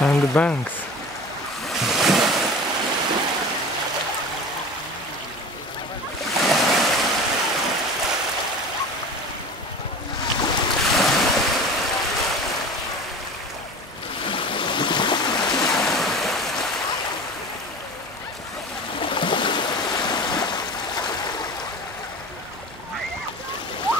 and the banks.